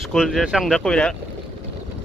school je sang da koi da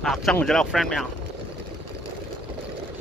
ak sang je la friend me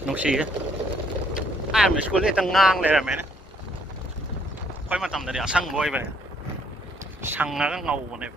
nong si ai mà school tang ngang le me ne koi ma tam da sang boy ba sang nga ngau ne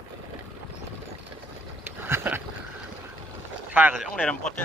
phải cái ông này làm bột chứ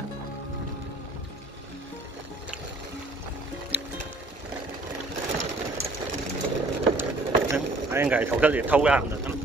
anh gái thấu rất là thâu ra được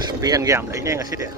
SPN yang ini nggak sih dia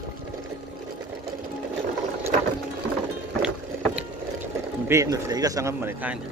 bin được lấy cái sang mà cái này.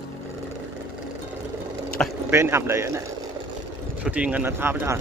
Bên em lấy này. Số tiền ngân nó tháp ra.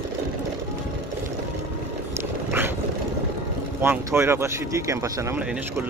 Hoàng thôi ra bác sĩ kem bác sĩ nằm lại nên school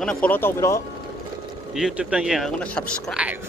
kana follow taro pero YouTube na yan kana subscribe.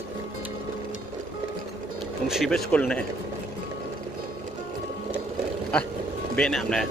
Ang siya school na eh. bên em này.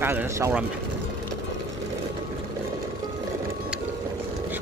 Cá rồi sau rầm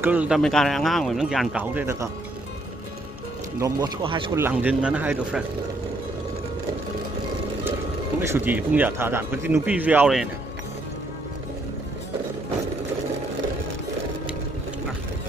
school ta mới cá ngang rồi nó dàn cẩu thế được không? Nó một 那手机不给他，咱估计都必须要了呢。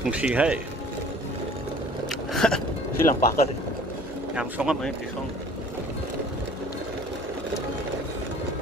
không xì hết chỉ làm bạc thôi làm xong á mấy thì xong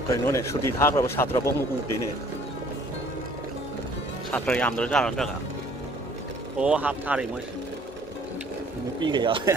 cái nó này sụt đi thác rồi sát rồi bông ụt đi này sát rồi làm rồi ra rồi đó cả ô hấp thà đi mới một cái gì vậy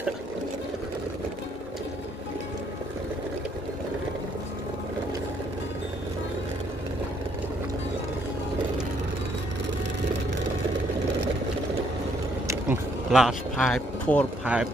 last five four five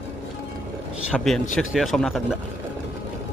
7 6 years from Nakanda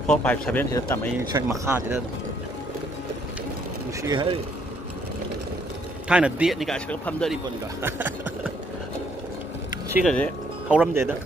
four five seven here tamai chang makha jira mushi hai thai na diet ni ka chak pham da ri bon ga chi ga je hauram de da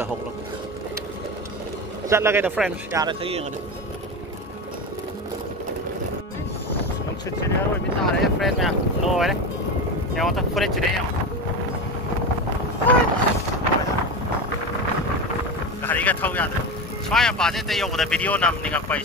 ta hok lo zat la ga da friends ya da khai ngal Hãy subscribe cho kênh Ghiền Mì Gõ Để không bỏ lỡ những video hấp dẫn ta French đấy nhau cái cái thâu ra đấy xoay bà sẽ tay dùng cái video nằm đi gặp quay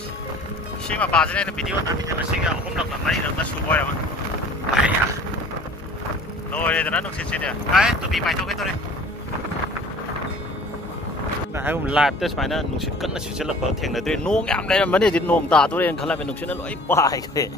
Sima bazen na video na video na siga hum nak na mai nak na su boy ama. Ai ya. No ye na nok sit sit ya. Ai to bi mai to ke to re. Na hai um live test mai na nuk sit kan na sit la pa theng na de nong am le ma ne din nom ta to re khala me nuk sit na loi bai ke.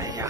Ai ya.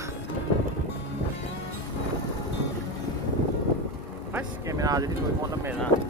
Mas camera di tu mo na me na. Camera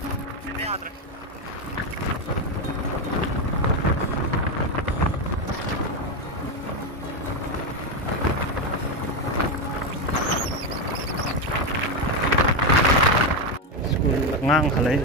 ngang hả lấy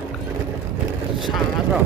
xa rồi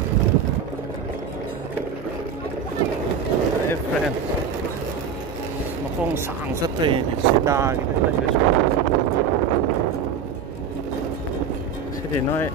đấy friend mà không sáng rất thì sẽ đa cái đấy là sẽ thì nói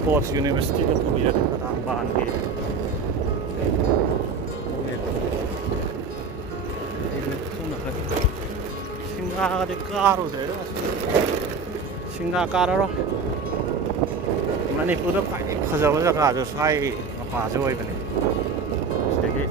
sports university của tôi là đang bàn cái 생각이 까로 내려 생각까로 này thế cái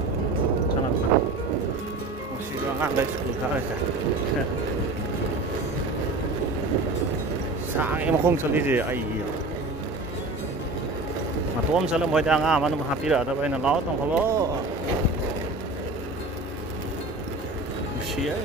cho nó một xí ra ngang đây sụt ra đây ꯁꯥꯡꯉꯦ ꯃꯈꯣꯡ ꯆꯠꯂꯤꯁꯦ ꯑꯩ ꯃꯇꯣꯝ ꯆꯠꯂ ꯃꯣꯏꯗ ꯑꯉꯥꯡ ꯑꯃ ꯑꯗꯨꯝ ꯍꯥꯞꯄꯤꯔꯛꯑꯗꯕ ꯑꯩꯅ ꯂꯥꯛꯑꯣ ꯇꯣꯡꯈꯠꯂꯣ ꯅꯨꯡꯁꯤꯌꯦ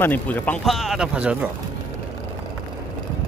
ꯃꯅꯤꯄꯨꯔꯁꯦ ꯄꯪꯐꯥꯗ ꯐꯖꯗ꯭ꯔꯣ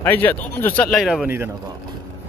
ꯑꯩꯁꯦ ꯑꯗꯨꯝꯁꯨ ꯆꯠ ꯂꯩꯔꯕꯅꯤꯗꯅꯀꯣ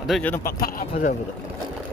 ꯑꯗꯨꯏꯁꯨ ꯑꯗꯨꯝ ꯄꯪꯐꯥ ꯐꯖꯕꯗꯣ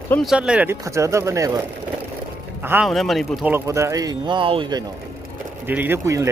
ꯁꯨꯝ ꯆꯠ ꯂꯩꯔꯗꯤ ꯐꯖꯗꯕꯅꯦꯕ ꯑꯍꯥꯟꯕꯗ ꯃꯅꯤꯄꯨꯔ ꯊꯣꯛꯂꯛꯄꯗ ꯑꯩ ꯉꯥꯎꯏ ꯀꯩꯅꯣ ꯗꯦꯜꯂꯤꯗ ꯀꯨꯏꯅ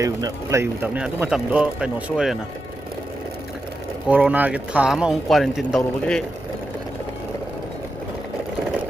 ꯂꯩꯔꯨꯗꯕꯅꯤ ꯑꯗꯨ ꯃꯇꯝꯗꯣ ꯀꯩꯅꯣꯁꯨ ꯑꯣꯏꯔꯦꯅ ꯀꯣꯔꯣꯅꯥꯒꯤ ꯊꯥ ꯑꯃꯃꯨꯛ ꯀ꯭ꯋꯥꯔꯦꯟꯇꯤꯟ ꯇꯧꯔꯨꯕꯒꯤ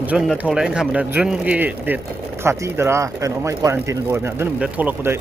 ꯖꯨꯟꯗ ꯊꯣꯛꯂꯛꯑꯦ ꯑꯩꯅ ꯈꯟꯕꯗ ꯖꯨꯟꯒꯤ ꯗꯦꯠ ꯊꯥꯔꯇꯤꯗꯔꯥ ꯀꯩꯅꯣꯃ ꯀ꯭ꯋꯥꯔꯦꯟꯇꯤꯟ ꯂꯣꯏꯕꯅꯦ ꯑꯗꯨ ꯅꯨꯃꯤꯠꯇ ꯊꯣꯛꯂꯛꯄꯗ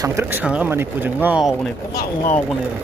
ꯁꯪꯇ꯭ꯔꯤꯛ ꯁꯪꯉꯒ ꯃꯅꯤꯄꯨꯔꯁꯦ ꯉꯥꯎꯕꯅꯦ ꯄꯨꯡꯉꯥꯎ ꯉꯥꯎꯕꯅꯦꯕ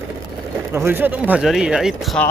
ꯑꯗꯣ ꯍꯧꯖꯤꯛꯁꯨ ꯑꯗꯨꯝ ꯐꯖꯔꯤꯌꯦ ꯑꯩ ꯊꯥ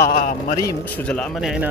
ꯃꯔꯤꯃꯨꯛ ꯁꯨꯖꯜꯂꯛꯑꯃꯅꯦ ꯑꯩꯅ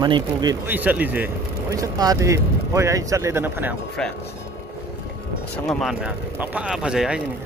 ꯃꯅꯤꯄꯨꯔꯒꯤ ꯂꯣꯏ ꯆꯠꯂꯤꯁꯦ ꯂꯣꯏ ꯆꯠꯄꯗꯤ ꯍꯣꯏ ꯑꯩ ꯆꯠꯂꯦꯗꯅ ꯐꯅꯌꯥꯝ ꯐ꯭ꯔꯦꯟꯁ ꯑꯁꯪ ꯑꯃꯥꯟ ꯃꯌꯥꯝ ꯄꯪꯐꯥ ꯐꯖꯩ ꯍꯥꯏꯁꯤꯅꯤ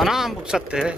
पनाम सकते हैं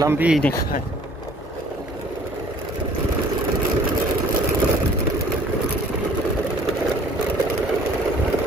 लंबी निकाय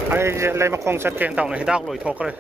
ai lấy một con sắt kèn tàu này đau lồi thuộc rồi.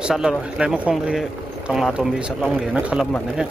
Sắt rồi lấy một con cái càng là tôm bị sắt long để nó khá lắm bạn đấy.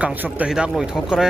Càng sụp thì đau lồi thuộc rồi.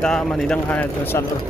Ta mà đi đang hai rồi sắt rồi.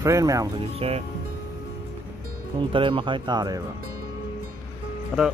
ꯐꯅꯥꯝꯕꯨꯛ ꯆꯠꯇꯦ ꯂꯝꯕꯤꯅꯤ ꯈꯥꯏ ꯑꯩꯁꯦ ꯂꯩꯃꯈꯣꯡ ꯆꯠꯀꯦꯅ ꯇꯧꯅ ꯍꯤꯗꯥꯛ ꯂꯣꯏꯊꯣꯛꯈ꯭ꯔꯦ ꯆꯠꯂꯔꯣꯏ ꯂꯩꯃꯈꯣꯡꯗꯒꯤ ꯀꯪꯂꯥ ꯇꯣꯝꯕꯤ ꯆꯠꯂꯝꯒꯦꯅ ꯈꯜꯂꯝꯕꯅꯦ ꯁꯤ ꯀꯥꯡꯆꯨꯞꯇ ꯍꯤꯗꯥꯛ ꯂꯣꯏꯊꯣꯛꯈ꯭ꯔꯦ ꯍꯤꯗꯥꯛ ꯑꯃꯅꯤꯗꯪ ꯍꯥꯏꯔꯗ ꯆꯠꯂꯔꯣꯏ ꯐ꯭ꯔꯦꯟ ꯃꯌꯥꯝ ꯍꯧꯖꯤꯛꯁꯦ ꯄꯨꯡ ꯇꯔꯦꯠ ꯃꯈꯥꯏ ꯇꯥꯔꯦꯕ ꯑꯗꯣ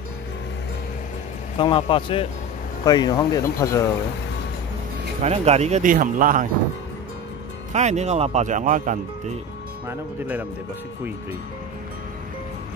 ꯀꯪꯂꯥ ꯄꯥꯠꯁꯦ ꯀꯩꯅꯣ ꯈꯪꯗꯦ ꯑꯗꯨꯝ ꯐꯖꯔꯦ ꯁꯨꯃꯥꯏꯅ ꯒꯥꯔꯤꯒꯗꯤ ꯌꯥꯝ ꯂꯥꯡꯉꯦ ꯊꯥꯏꯅꯗꯤ ꯀꯪꯂꯥ ꯄꯥꯠꯁꯦ ꯑꯉꯥꯡ ꯑꯣꯏꯔꯤꯀꯥꯟꯗꯗꯤ ꯁꯨꯃꯥꯏꯅꯕꯨꯗꯤ ꯂꯩꯔꯝꯗꯦꯕ ꯁꯤ ꯀꯨꯏꯗ꯭ꯔꯤ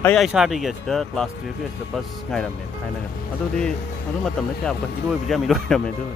ꯑꯩ ꯑꯩ ꯁꯥꯔꯗꯒꯤ ꯑꯁꯤꯗ ꯀ꯭ꯂꯥꯁ ꯇꯨꯌꯦꯜꯞꯀꯤ ꯑꯁꯤꯗ ꯕꯁ ꯉꯥꯏꯔꯝꯃꯦ ꯊꯥꯏꯅꯒ ꯑꯗꯨꯗꯤ ꯑꯗꯨ ꯃꯇꯝꯗ ꯀꯌꯥ ꯏꯔꯣꯏꯕꯁꯦ ꯌꯥꯝ ꯏꯔꯣꯏꯔꯝꯃꯦ ꯑꯗꯨ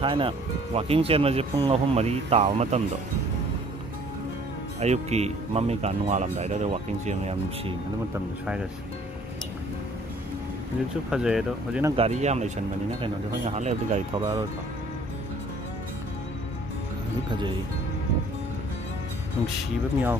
ꯊꯥꯏꯅ ꯋꯥꯛꯀꯤꯡ ꯆꯦꯟꯕꯁꯦ ꯄꯨꯡ ꯑꯍꯨꯝ ꯃꯔꯤ ꯇꯥꯕ ꯃꯇꯝꯗꯣ ꯑꯌꯨꯛꯀꯤ ꯃꯝꯃꯤꯀꯥꯟ ꯅꯣꯡꯉꯥꯜꯂꯝꯗꯥꯏꯗ ꯋꯥꯛꯀꯤꯡ ꯆꯦꯟꯕ ꯌꯥꯝ ꯅꯨꯡꯁꯤꯅ ꯑꯗꯨ ꯃꯇꯝꯗ ꯁ꯭ꯋꯥꯏꯗꯁꯦ ꯍꯧꯖꯤꯛꯁꯨ ꯐꯖꯩ ꯑꯗꯣ ꯍꯧꯖꯤꯛꯅ ꯒꯥꯔꯤ ꯌꯥꯝ ꯂꯩꯁꯟꯕꯅꯤꯅ ꯀꯩꯅꯣꯗꯤ ꯍꯣꯏ ꯉꯥꯏꯍꯥꯛ ꯂꯩꯕꯗꯤ ꯒꯥꯔꯤ ꯊꯧꯔꯛꯑꯔꯣꯏꯀꯣ ꯍꯧꯖꯤꯛ ꯐꯖꯩ ꯅꯨꯡꯁꯤꯕ ꯑꯃ ꯌꯥꯎ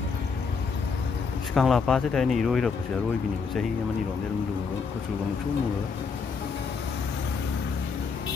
ꯀꯪꯂꯥ ꯄꯥꯠꯁꯤꯗ ꯑꯩꯅ ꯏꯔꯣꯏꯔꯛꯄꯁꯦ ꯑꯔꯣꯏꯕꯤꯅꯦꯕ ꯆꯍꯤ ꯑꯃꯅꯤꯔꯣꯝꯗꯤ ꯑꯗꯨꯝ ꯂꯨꯔꯒ ꯀꯨꯆꯨꯒ ꯃꯨꯛꯁꯨ ꯃꯨꯔꯒ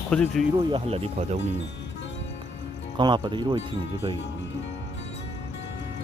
ꯍꯧꯖꯤꯛꯁꯨ ꯏꯔꯣꯏ ꯌꯥꯍꯜꯂꯗꯤ ꯐꯗꯧꯅꯤ ꯀꯪꯂꯥ ꯄꯥꯠꯇ ꯏꯔꯣꯏ ꯊꯤꯡꯉꯤꯁꯦ ꯀꯩꯒꯤꯅꯣ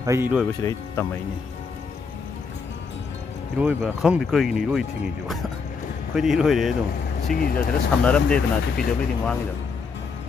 はい色いばしらいったまいね色いばかんでかいに色いてんじゃこれで色いでどんしぎじゃそれさんならんでなってピジョベリンワンじゃ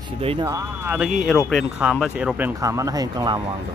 しでいなあだきエロプレンカンばしエロプレンカンまなはいんかんらんわんじゃ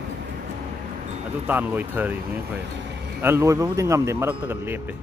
あとたんごいたりねこれあろいばぶでがんでまらったかられべ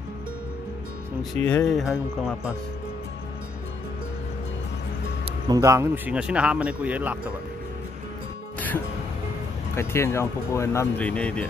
ซึ่งชี้ให้ให้คุณกำลังพัส nungdang nung singa sinahaman ni kuya lakta ba cái thiên trong phố cô năm gì này đi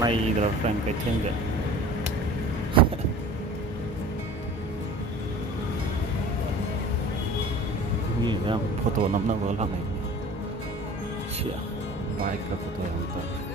mày rồi phần cái thiên đấy nghĩ là photo năm năm vừa lặng này? Chị ạ vài cái photo năm năm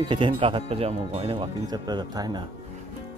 si khachen ka khat pa ja mo goi na walking chap pa thai na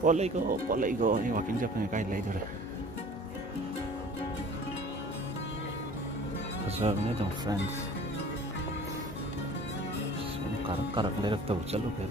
polai go polai go ni walking cái lấy kai lai dore preserve ne dong friends sun karak karak le rak tau chalo pe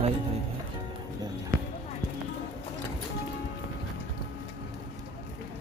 hai hai hai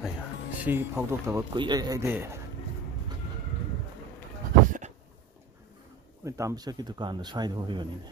ai ya si phau dok ta got koi ai ai de 땀비석기 두가는데 사이드 호리건이네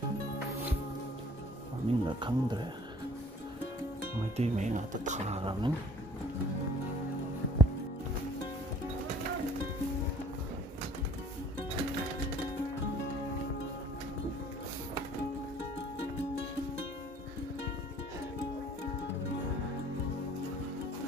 민가 강드래 mấy mấy nó tất thả lắm đấy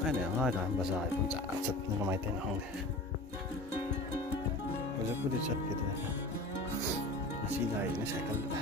cái này hai đàn bà dài cũng chả chật nó mày tên không đấy bây giờ cứ đi chật cái thế silahin na sa kalba.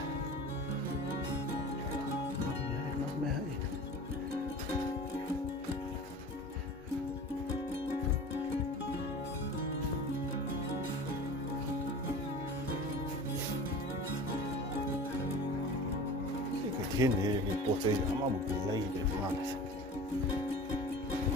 Hindi, hindi po sa ama, bukilay, hindi po nga.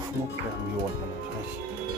Huwag kang yun naman siya.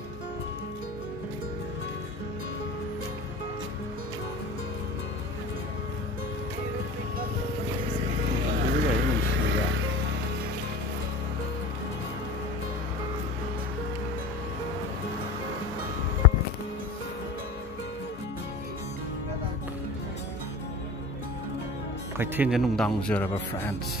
ꯀꯩꯊꯦꯜꯁꯦ ꯅꯨꯡꯗꯥꯡ ꯎꯖꯔꯕ ꯐ꯭ꯔꯦꯟꯁ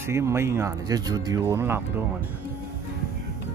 ꯁꯤꯒꯤ ꯃꯩ ꯉꯥꯜꯂꯤꯁꯦ ꯖꯨꯗꯤꯑꯣꯅ ꯂꯥꯛꯄꯗꯧ ꯃꯥꯜꯂꯦ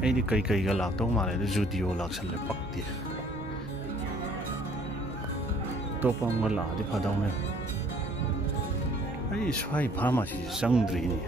ꯑꯩꯗꯤ ꯀꯩ ꯀꯩꯒ ꯂꯥꯛꯇꯧ ꯃꯥꯜꯂꯦ ꯑꯗꯨ ꯖꯨꯗꯤꯑꯣ ꯂꯥꯛꯁꯜꯂꯦ ꯄꯛꯇꯦ ꯑꯇꯣꯞꯄ ꯑꯃꯒ ꯂꯥꯛꯑꯗꯤ ꯐꯗꯧꯅꯦ ꯑꯩ ꯁ꯭ꯋꯥꯏ ꯐꯥꯔꯃꯥꯁꯤꯁꯦ ꯆꯪꯗ꯭ꯔꯤꯅꯦ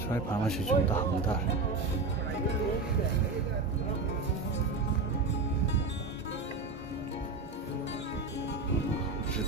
ꯁ꯭ꯋꯥꯏ ꯐꯥꯔꯃꯥꯁꯤꯁꯨ ꯑꯝꯇ ꯍꯪ ꯇꯥꯔꯦ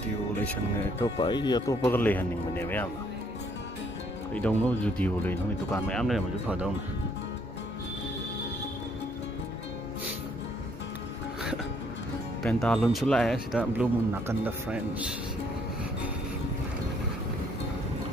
ꯖꯨꯗꯤꯑꯣ ꯂꯩꯁꯟꯈ꯭ꯔꯦ ꯑꯇꯣꯞꯄ ꯑꯩꯗꯤ ꯑꯇꯣꯞꯄꯒ ꯂꯩꯍꯟꯅꯤꯡꯕꯅꯦꯕ ꯌꯥꯝꯅ ꯀꯩꯗꯧꯅꯣ ꯖꯨꯗꯤꯑꯣ ꯂꯩꯅꯣ ꯗꯨꯀꯥꯟ ꯃꯌꯥꯝ ꯂꯩꯔꯝꯃꯁꯨ ꯐꯗꯧꯅꯤ ꯄꯦꯟꯇꯥꯂꯨꯟꯁꯨ ꯂꯥꯛꯑꯦ ꯁꯤꯗ ꯕ꯭ꯂꯨ ꯃꯨꯟ ꯅꯥꯀꯟꯗ ꯐ꯭ꯔꯦꯟꯁ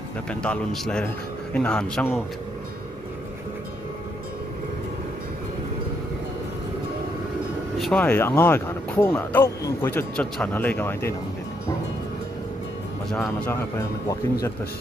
ꯁꯤꯗ ꯄꯦꯟꯇꯥꯂꯨꯟꯁ ꯂꯩꯔꯦ ꯑꯩ ꯅꯍꯥꯟ ꯆꯪꯉꯨꯕꯗ ꯁ꯭ꯋꯥꯏ ꯑꯉꯥꯡ ꯑꯣꯏꯔꯤꯀꯥꯟꯗ ꯈꯣꯡꯅ ꯑꯗꯨꯝ ꯀꯣꯏꯆꯠ ꯆꯠ ꯁꯥꯟꯅ ꯂꯩ ꯀꯃꯥꯏꯅ ꯇꯧꯔꯤꯅꯣ ꯈꯪꯗꯦ Masada, Masada, prende Joaquín Zerpes.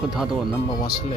خد هذا هو النمبر واصل